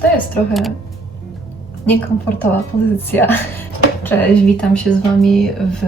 To jest trochę niekomfortowa pozycja. Cześć, witam się z Wami w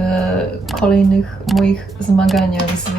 kolejnych moich zmaganiach z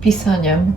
pisaniem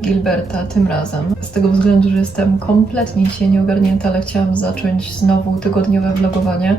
Gilberta tym razem. Z tego względu, że jestem kompletnie się nieogarnięta, ale chciałam zacząć znowu tygodniowe vlogowanie.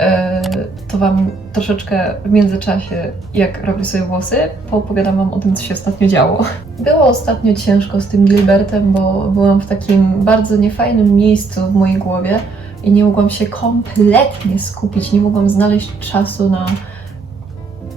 E, To Wam troszeczkę w międzyczasie, jak robię sobie włosy, poopowiadam Wam o tym, co się ostatnio działo. Było ostatnio ciężko z tym Gilbertem, bo byłam w takim bardzo niefajnym miejscu w mojej głowie i nie mogłam się kompletnie skupić, nie mogłam znaleźć czasu na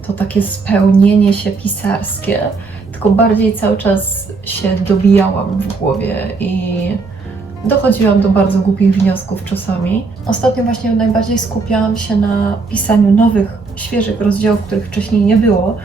to takie spełnienie się pisarskie, tylko bardziej cały czas się dobijałam w głowie i dochodziłam do bardzo głupich wniosków czasami. Ostatnio właśnie najbardziej skupiałam się na pisaniu nowych, świeżych rozdziałów, których wcześniej nie było,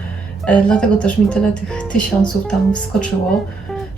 e, dlatego też mi tyle tych tysiąców tam wskoczyło.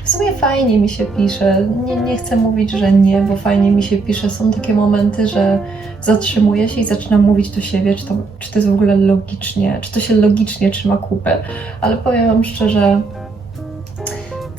W sumie fajnie mi się pisze. Nie, nie chcę mówić, że nie, bo fajnie mi się pisze. Są takie momenty, że zatrzymuję się i zaczynam mówić do siebie, czy to, czy to jest w ogóle logicznie, czy to się logicznie trzyma kupę. Ale powiem Wam szczerze,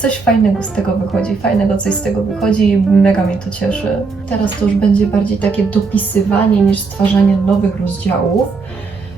coś fajnego z tego wychodzi, fajnego coś z tego wychodzi i mega mnie to cieszy. Teraz to już będzie bardziej takie dopisywanie niż stwarzanie nowych rozdziałów.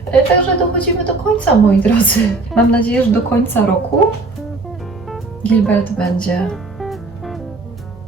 E, Także dochodzimy do końca, moi drodzy. Mam nadzieję, że do końca roku Gilbert będzie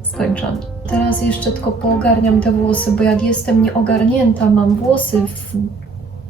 skończony. Teraz jeszcze tylko poogarniam te włosy, bo jak jestem nieogarnięta, mam włosy w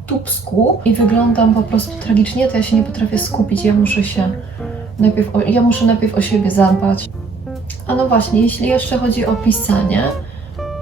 tubsku i wyglądam po prostu tragicznie, to ja się nie potrafię skupić. Ja muszę się najpierw, o, ja muszę najpierw o siebie zadbać. A no właśnie, jeśli jeszcze chodzi o pisanie,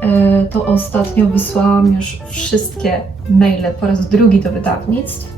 e, to ostatnio wysłałam już wszystkie maile po raz drugi do wydawnictw.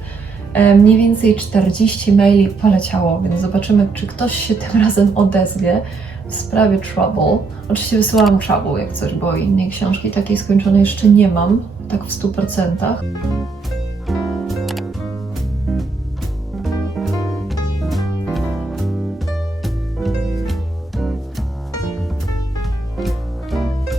E, Mniej więcej 40 maili poleciało, więc zobaczymy, czy ktoś się tym razem odezwie w sprawie Trouble. Oczywiście wysyłałam Trouble jak coś, bo innej książki takiej skończonej jeszcze nie mam, tak w 100%.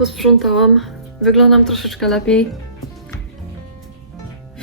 Posprzątałam, wyglądam troszeczkę lepiej,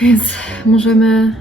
więc możemy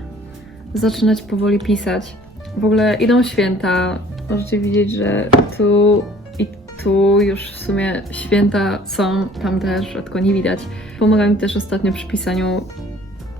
zaczynać powoli pisać. W ogóle idą święta. Możecie widzieć, że tu i tu już w sumie święta są, tam też, rzadko nie widać. Pomaga mi też ostatnio przy pisaniu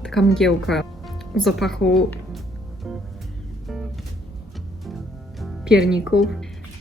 taka mgiełka zapachu pierników.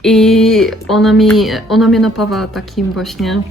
I ona mi, ona mnie napawa takim właśnie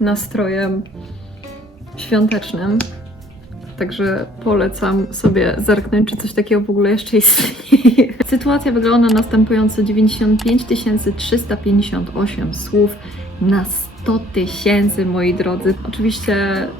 nastrojem świątecznym. Także polecam sobie zerknąć, czy coś takiego w ogóle jeszcze istnieje. Sytuacja wygląda następująco: 95 358 słów na 100 tysięcy, moi drodzy. Oczywiście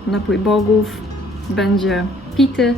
napój bogów będzie pity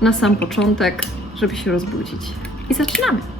na sam początek, żeby się rozbudzić. I zaczynamy!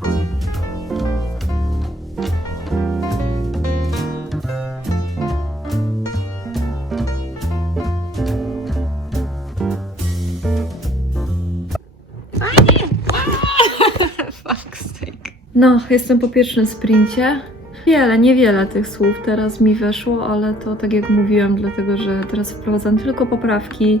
No, jestem po pierwszym sprincie. Wiele, niewiele tych słów teraz mi weszło, ale to tak jak mówiłam, dlatego że teraz wprowadzam tylko poprawki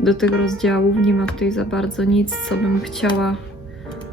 do tego rozdziału. Nie ma tutaj za bardzo nic, co bym chciała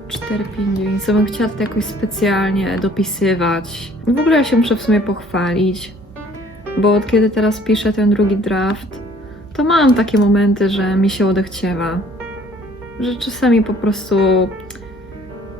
4, 5, 9, co bym chciała tutaj jakoś specjalnie dopisywać. W ogóle ja się muszę w sumie pochwalić, bo od kiedy teraz piszę ten drugi draft, to mam takie momenty, że mi się odechciewa. Że czasami po prostu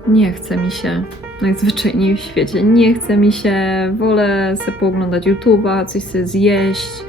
nie chce mi się najzwyczajniej w świecie. Nie chce mi się, wolę sobie pooglądać YouTube'a, coś sobie zjeść.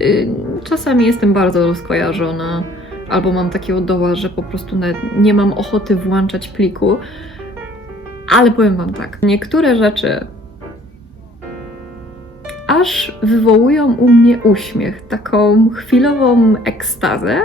Yy, Czasami jestem bardzo rozkojarzona, albo mam takiego doła, że po prostu nie mam ochoty włączać pliku. Ale powiem Wam tak, niektóre rzeczy aż wywołują u mnie uśmiech, taką chwilową ekstazę,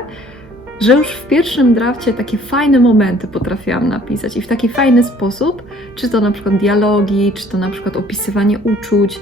że już w pierwszym drafcie takie fajne momenty potrafiłam napisać i w taki fajny sposób, czy to na przykład dialogi, czy to na przykład opisywanie uczuć,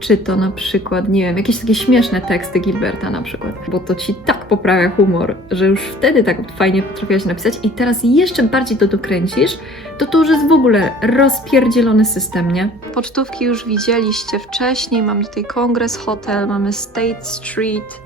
czy to na przykład, nie wiem, jakieś takie śmieszne teksty Gilberta na przykład, bo to ci tak poprawia humor, że już wtedy tak fajnie potrafiłaś napisać i teraz jeszcze bardziej to dokręcisz, to to już jest w ogóle rozpierdzielony system, nie? Pocztówki już widzieliście wcześniej, mamy tutaj Congress Hotel, mamy State Street,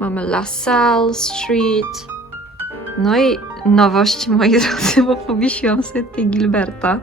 mamy LaSalle Street, no i nowość, moi drodzy, bo powiesiłam sobie tutaj Gilberta.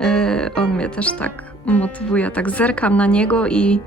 Yy, on mnie też tak motywuje, tak zerkam na niego i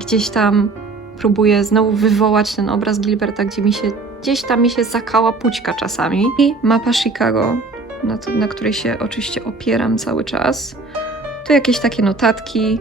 gdzieś tam próbuję znowu wywołać ten obraz Gilberta, gdzie mi się, gdzieś tam mi się zakała pućka czasami. I mapa Chicago, na, to, na której się oczywiście opieram cały czas. Tu jakieś takie notatki,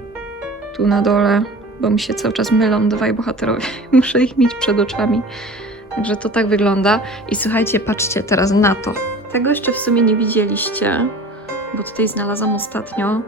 tu na dole, bo mi się cały czas mylą dwaj bohaterowie. Muszę ich mieć przed oczami. Także to tak wygląda. I słuchajcie, patrzcie teraz na to. Tego jeszcze w sumie nie widzieliście, bo tutaj znalazłam ostatnio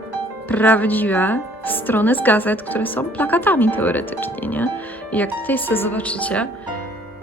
prawdziwe strony z gazet, które są plakatami teoretycznie, nie? I jak tutaj sobie zobaczycie,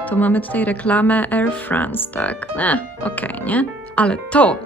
to mamy tutaj reklamę Air France, tak? E, okej, nie? Ale to,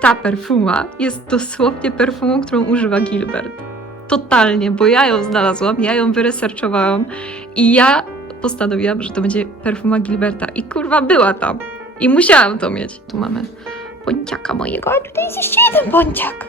ta perfuma jest dosłownie perfumą, którą używa Gilbert. Totalnie, bo ja ją znalazłam, ja ją wyresearchowałam i ja postanowiłam, że to będzie perfuma Gilberta. I kurwa była tam. I musiałam to mieć. Tu mamy ponciaka mojego, a tutaj jest jeszcze jeden ponciak.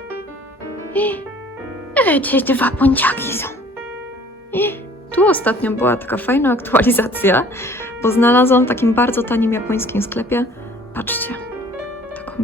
E, gdzieś dwa ponciaki są. E. Tu ostatnio była taka fajna aktualizacja, bo znalazłam w takim bardzo tanim japońskim sklepie, patrzcie,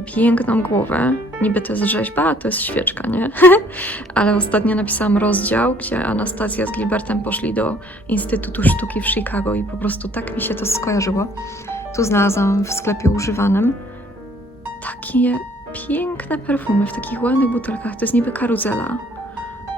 piękną głowę. Niby to jest rzeźba, a to jest świeczka, nie? Ale ostatnio napisałam rozdział, gdzie Anastazja z Gilbertem poszli do Instytutu Sztuki w Chicago i po prostu tak mi się to skojarzyło. Tu znalazłam w sklepie używanym takie piękne perfumy w takich ładnych butelkach. To jest niby karuzela,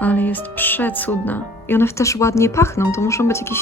ale jest przecudna. I one też ładnie pachną. To muszą być jakieś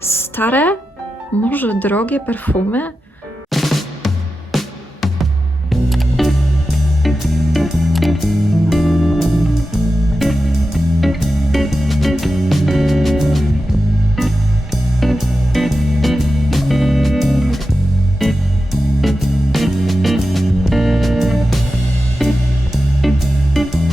stare, może drogie perfumy.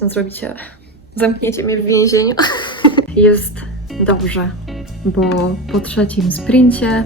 Tym zrobicie? Zamkniecie mnie w więzieniu? Jest dobrze, bo po trzecim sprincie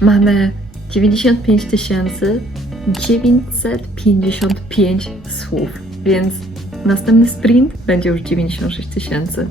mamy 95 955 słów, więc następny sprint będzie już 96 tysięcy.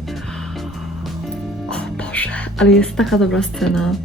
O Boże, ale jest taka dobra scena.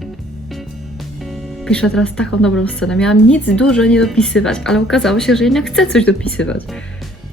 Piszę teraz taką dobrą scenę. Miałam nic dużo nie dopisywać, ale okazało się, że jednak chcę coś dopisywać.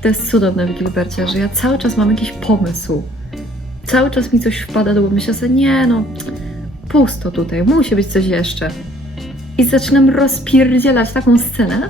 To jest cudowne w Gilbercie, że ja cały czas mam jakiś pomysł. Cały czas mi coś wpada do głowy. Myślę sobie, nie no, pusto tutaj, musi być coś jeszcze. I zaczynam rozpierdzielać taką scenę,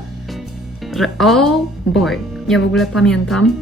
że oh boy, ja w ogóle pamiętam,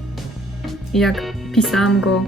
jak pisałam go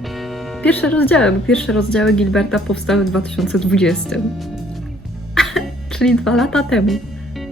pierwsze rozdziały, bo pierwsze rozdziały Gilberta powstały w 2020 czyli dwa lata temu.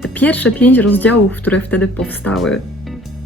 Te pierwsze pięć rozdziałów, które wtedy powstały,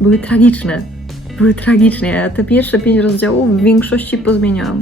były tragiczne. Były tragiczne. Ja te pierwsze pięć rozdziałów w większości pozmieniałam,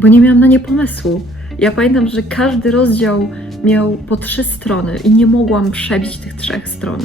bo nie miałam na nie pomysłu. Ja pamiętam, że każdy rozdział miał po trzy strony i nie mogłam przebić tych trzech stron,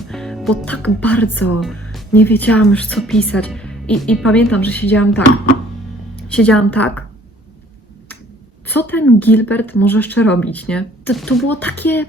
bo tak bardzo nie wiedziałam już co pisać. I, i pamiętam, że siedziałam tak. Siedziałam tak, co ten Gilbert może jeszcze robić, nie? To, to było takie,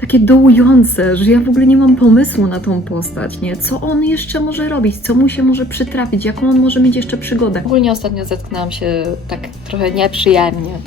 takie dołujące, że ja w ogóle nie mam pomysłu na tą postać, nie? Co on jeszcze może robić, co mu się może przytrafić, jaką on może mieć jeszcze przygodę. Ogólnie ostatnio zetknęłam się tak trochę nieprzyjemnie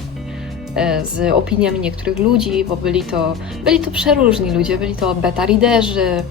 e, z opiniami niektórych ludzi, bo byli to, byli to przeróżni ludzie, byli to beta readerzy,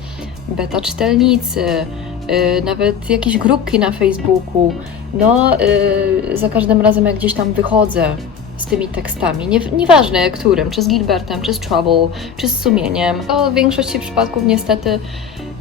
beta czytelnicy, y, nawet jakieś grupki na Facebooku. No, y, za każdym razem jak gdzieś tam wychodzę z tymi tekstami, nie, nieważne którym, czy z Gilbertem, czy z Trouble, czy z sumieniem, to w większości przypadków niestety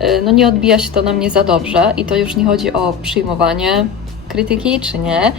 y, no nie odbija się to na mnie za dobrze i to już nie chodzi o przyjmowanie krytyki, czy nie,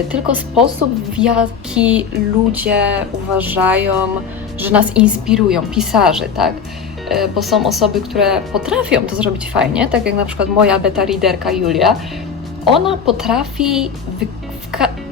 y, tylko sposób, w jaki ludzie uważają, że nas inspirują, pisarze, tak? Y, Bo są osoby, które potrafią to zrobić fajnie, tak jak na przykład moja beta readerka Julia. Ona potrafi wka-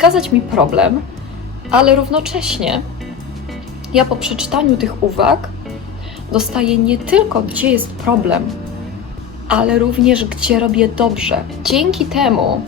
wskazać mi problem, ale równocześnie ja po przeczytaniu tych uwag dostaję nie tylko, gdzie jest problem, ale również, gdzie robię dobrze. Dzięki temu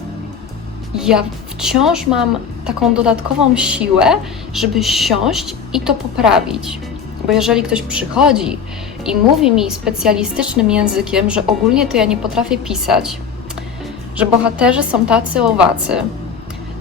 ja wciąż mam taką dodatkową siłę, żeby siąść i to poprawić. Bo jeżeli ktoś przychodzi i mówi mi specjalistycznym językiem, że ogólnie to ja nie potrafię pisać, że bohaterzy są tacy owacy,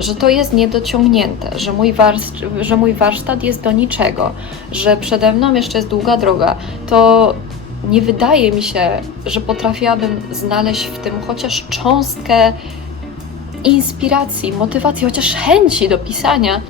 że to jest niedociągnięte, że mój, warst- że mój warsztat jest do niczego, że przede mną jeszcze jest długa droga, to nie wydaje mi się, że potrafiłabym znaleźć w tym chociaż cząstkę inspiracji, motywacji, chociaż chęci do pisania.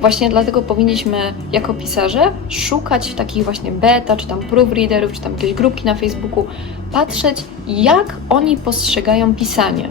Właśnie dlatego powinniśmy jako pisarze szukać takich właśnie beta, czy tam proofreaderów, czy tam jakieś grupki na Facebooku, patrzeć jak oni postrzegają pisanie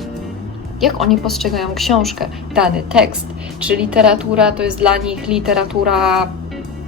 jak oni postrzegają książkę, dany tekst. Czy literatura to jest dla nich literatura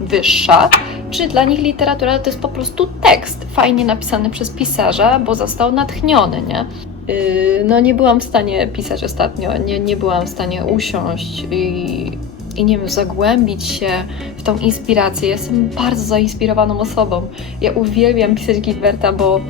wyższa, czy dla nich literatura to jest po prostu tekst fajnie napisany przez pisarza, bo został natchniony, nie? Yy, no nie byłam w stanie pisać ostatnio, nie, nie byłam w stanie usiąść i, i nie wiem, zagłębić się w tą inspirację. Jestem bardzo zainspirowaną osobą. Ja uwielbiam pisać Gilberta, bo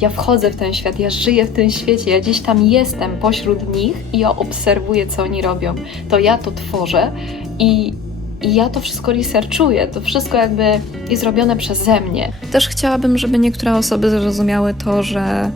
ja wchodzę w ten świat, ja żyję w tym świecie, ja gdzieś tam jestem pośród nich i ja obserwuję, co oni robią. To ja to tworzę i, i ja to wszystko researchuję, to wszystko jakby jest robione przeze mnie. Też chciałabym, żeby niektóre osoby zrozumiały to, że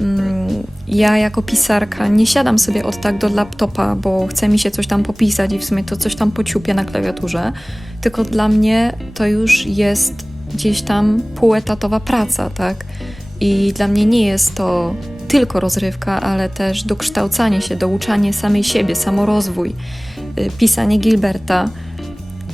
mm, ja jako pisarka nie siadam sobie od tak do laptopa, bo chce mi się coś tam popisać i w sumie to coś tam pociupię na klawiaturze, tylko dla mnie to już jest gdzieś tam półetatowa praca, tak? I dla mnie nie jest to tylko rozrywka, ale też dokształcanie się, douczanie samej siebie, samorozwój. Y, Pisanie Gilberta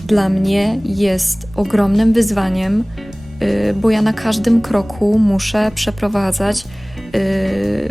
dla mnie jest ogromnym wyzwaniem, y, bo ja na każdym kroku muszę przeprowadzać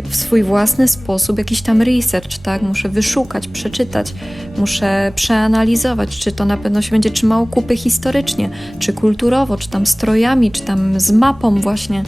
w swój własny sposób jakiś tam research, tak? Muszę wyszukać, przeczytać, muszę przeanalizować, czy to na pewno się będzie trzymało kupy historycznie, czy kulturowo, czy tam strojami, czy tam z mapą właśnie.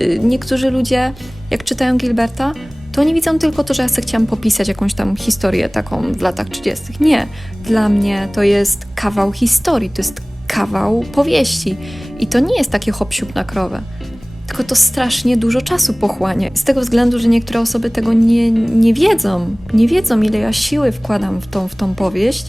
Y, Niektórzy ludzie, jak czytają Gilberta, to oni widzą tylko to, że ja sobie chciałam popisać jakąś tam historię taką w latach 30. Nie. Dla mnie to jest kawał historii, to jest kawał powieści. I to nie jest takie hop na krowę. Tylko to strasznie dużo czasu pochłania. Z tego względu, że niektóre osoby tego nie, nie wiedzą. Nie wiedzą, ile ja siły wkładam w tą, w tą powieść.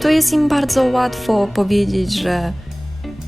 To jest im bardzo łatwo powiedzieć, że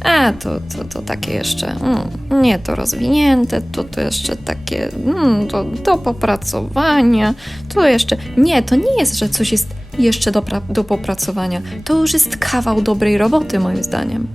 a, to, to, to takie jeszcze, mm, nie to rozwinięte, to, to jeszcze takie, mm, to do popracowania, to jeszcze, nie, to nie jest, że coś jest jeszcze do, do popracowania, to już jest kawał dobrej roboty moim zdaniem.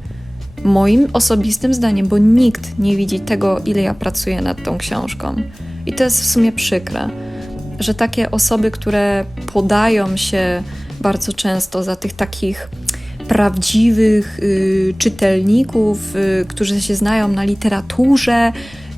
Moim osobistym zdaniem, bo nikt nie widzi tego, ile ja pracuję nad tą książką. I to jest w sumie przykre, że takie osoby, które podają się bardzo często za tych takich prawdziwych y, czytelników, y, którzy się znają na literaturze,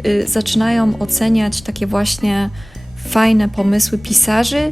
y, zaczynają oceniać takie właśnie fajne pomysły pisarzy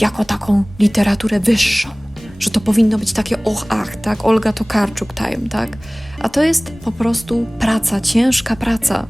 jako taką literaturę wyższą. Że to powinno być takie och, ach, tak, Olga Tokarczuk time, tak? A to jest po prostu praca, ciężka praca.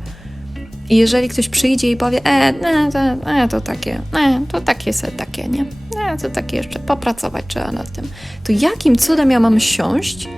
I jeżeli ktoś przyjdzie i powie, e, ne, to, e, to takie, e, to takie se takie, nie? E, to takie jeszcze popracować trzeba nad tym. To jakim cudem ja mam siąść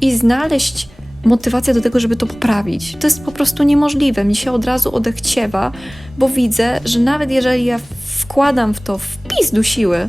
i znaleźć motywację do tego, żeby to poprawić? To jest po prostu niemożliwe. Mi się od razu odechciewa, bo widzę, że nawet jeżeli ja wkładam w to wpis do siły,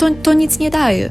to, to nic nie daje.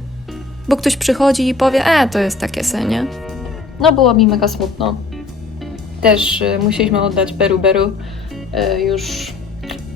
Bo ktoś przychodzi i powie, e, to jest takie se, nie? No było mi mega smutno. Też y, musieliśmy oddać Beru Beru. Y, już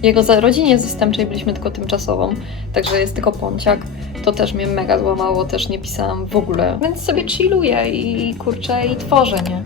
jego za- rodzinie zastępczej byliśmy tylko tymczasową, także jest tylko pąciak. To też mnie mega złamało, też nie pisałam w ogóle. Więc sobie chilluję i kurczę i tworzę, nie?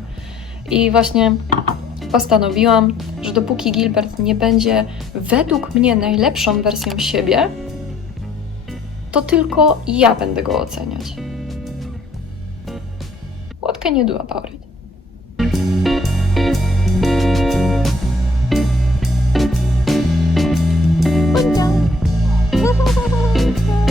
I właśnie postanowiłam, że dopóki Gilbert nie będzie według mnie najlepszą wersją siebie, to tylko ja będę go oceniać. What can you do about it?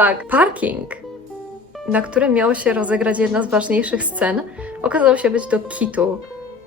Fuck? Parking, na którym miało się rozegrać jedna z ważniejszych scen, okazał się być do kitu,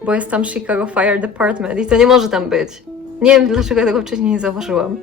bo jest tam Chicago Fire Department i to nie może tam być. Nie wiem, dlaczego ja tego wcześniej nie zauważyłam.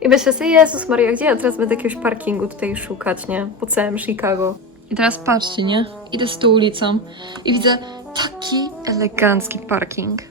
I myślę sobie, Jezus Maria, gdzie ja teraz będę jakiegoś parkingu tutaj szukać, nie? Po całym Chicago. I teraz patrzcie, nie? Idę z tą ulicą i widzę taki elegancki parking,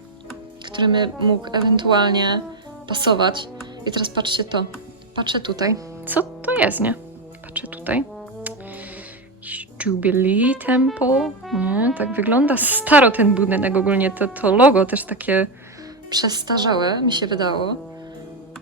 który by mógł ewentualnie pasować. I teraz patrzcie to. Patrzę tutaj. Co to jest, nie? Patrzę tutaj. Jubilee Temple. Nie, tak wygląda staro ten budynek ogólnie. To, to logo też takie przestarzałe, mi się wydało.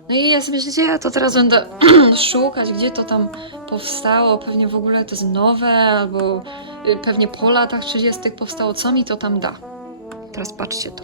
No i ja sobie myślę, gdzie ja to teraz będę szukać, gdzie to tam powstało. Pewnie w ogóle to jest nowe, albo y, pewnie po latach 30. powstało. Co mi to tam da? Teraz patrzcie to.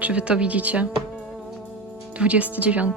Czy wy to widzicie? 29.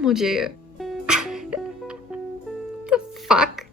samo dzieje. The fuck?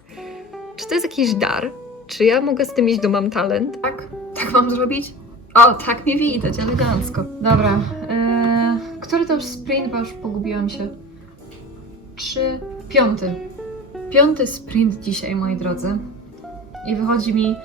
Czy to jest jakiś dar? Czy ja mogę z tym iść do Mam Talent? Tak? Tak mam zrobić? O, tak mnie widać, elegancko. Dobra. Yy, który to już sprint, bo już pogubiłam się. Trzy, piąty. Piąty sprint dzisiaj, moi drodzy. I wychodzi mi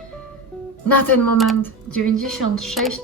na ten moment 96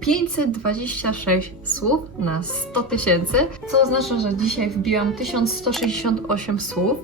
526 słów na 100 tysięcy, co oznacza, że dzisiaj wbiłam 1168 słów,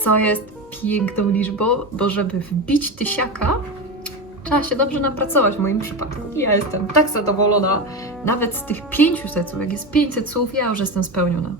co jest piękną liczbą, bo żeby wbić tysiaka, trzeba się dobrze napracować w moim przypadku. Ja jestem tak zadowolona, nawet z tych 500 słów, jak jest 500 słów, ja już jestem spełniona.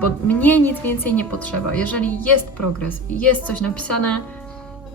Bo mnie nic więcej nie potrzeba. Jeżeli jest progres i jest coś napisane,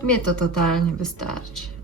mnie to totalnie wystarczy.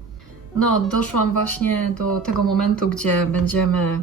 No, doszłam właśnie do tego momentu, gdzie będziemy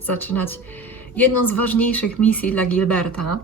zaczynać jedną z ważniejszych misji dla Gilberta.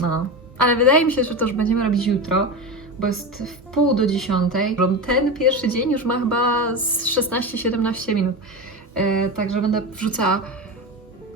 No, ale wydaje mi się, że to już będziemy robić jutro, bo jest w pół do dziesiątej. Ten pierwszy dzień już ma chyba z 16-17 minut. E, także będę wrzucała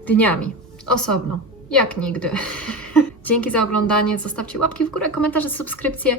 dniami, osobno, jak nigdy. Dzięki za oglądanie, zostawcie łapki w górę, komentarze, subskrypcje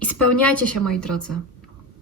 i spełniajcie się, moi drodzy.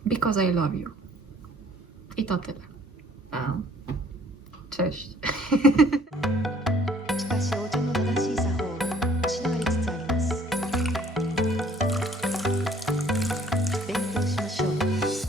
Because I love you. I to tyle. Cześć.